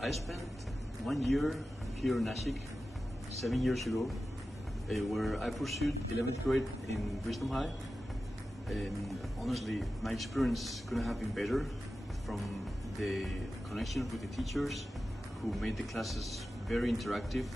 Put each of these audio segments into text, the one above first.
I spent one year here in Nashik, seven years ago, uh, where I pursued 11th grade in Wisdom High. And honestly, my experience couldn't have been better from the connection with the teachers who made the classes very interactive,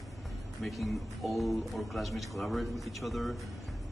making all our classmates collaborate with each other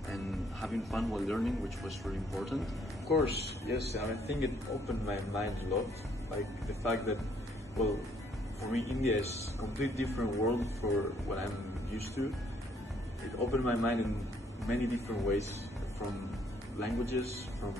and having fun while learning, which was really important. Of course, yes, and I think it opened my mind a lot. Like the fact that, well, for me, India is a completely different world for what I'm used to. It opened my mind in many different ways, from languages, from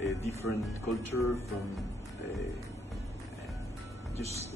a different culture, from uh, just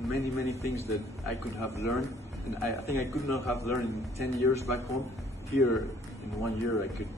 many, many things that I could have learned. And I, I think I could not have learned in 10 years back home. Here, in one year, I could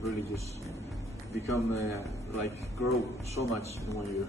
really just become, uh, like, grow so much in one year.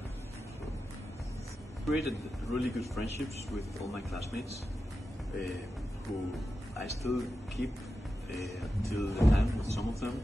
Created really good friendships with all my classmates, uh, who I still keep uh, till the time with some of them.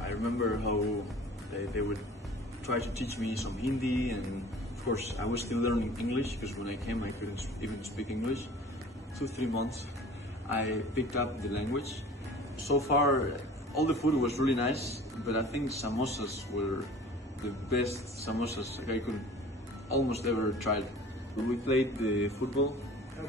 I remember how they, they would try to teach me some Hindi, and of course, I was still learning English because when I came, I couldn't even speak English. Two, three months, I picked up the language. So far, all the food was really nice, but I think samosas were the best samosas I could almost ever tried. We played the football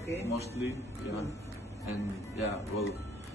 Okay. mostly, yeah, mm-hmm. and yeah, well,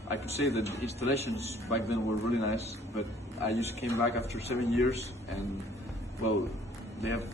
I could say that the installations back then were really nice, but I just came back after seven years, and well, they have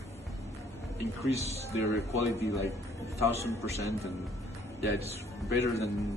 increased their quality like thousand percent, and yeah, it's better than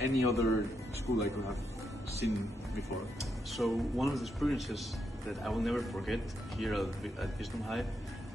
any other school I could have seen before. So one of the experiences that I will never forget here at, at Wisdom High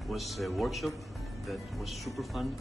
was a workshop that was super fun.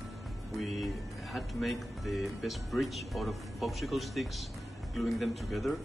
We had to make the best bridge out of popsicle sticks, gluing them together,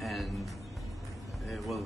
and uh, well,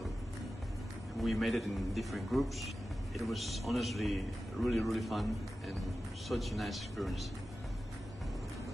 we made it in different groups. It was honestly really, really fun and such a nice experience.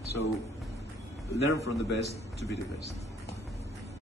So, learn from the best to be the best.